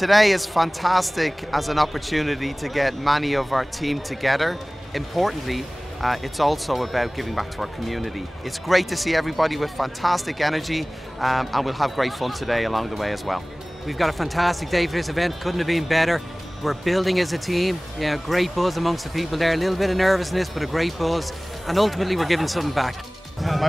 Today is fantastic as an opportunity to get many of our team together. Importantly, uh, it's also about giving back to our community. It's great to see everybody with fantastic energy um, and we'll have great fun today along the way as well. We've got a fantastic day for this event, couldn't have been better. We're building as a team, you know, great buzz amongst the people there, a little bit of nervousness but a great buzz and ultimately we're giving something back. My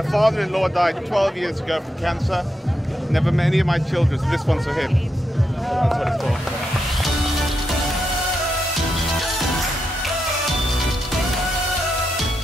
father-in-law died 12 years ago from cancer. Never met any of my children, so this one's for him. That's what it's for.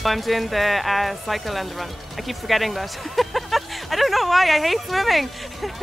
I'm doing the uh, cycle and the run. I keep forgetting that. I don't know why, I hate swimming.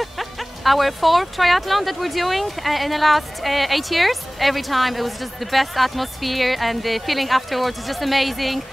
Our fourth triathlon that we're doing uh, in the last uh, eight years. Every time it was just the best atmosphere and the feeling afterwards is just amazing.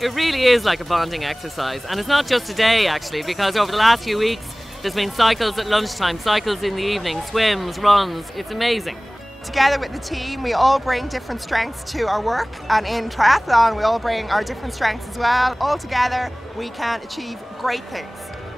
It really is like a bonding exercise and it's not just today actually because over the last few weeks there's been cycles at lunchtime, cycles in the evening, swims, runs, it's amazing. Together with the team, we all bring different strengths to our work, and in triathlon, we all bring our different strengths as well. All together, we can achieve great things.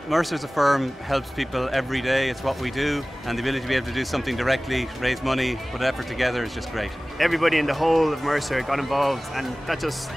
Mercer's a firm helps people every day. It's what we do, and the ability to be able to do something directly, raise money, put effort together is just great. Everybody in the whole of Mercer got involved, and that just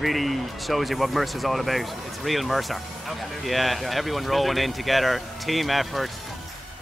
really shows you what Mercer's all about. It's real Mercer. Yeah, yeah. everyone rowing in together, team effort.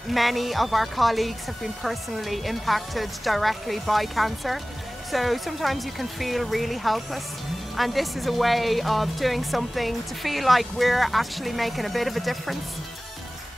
Many of our colleagues have been personally impacted directly by cancer, so sometimes you can feel really helpless. And this is a way of doing something to feel like we're actually making a bit of a difference.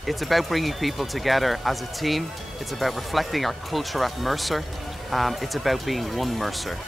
It's about bringing people together as a team. It's about reflecting our culture at Mercer. Um, it's about being one Mercer.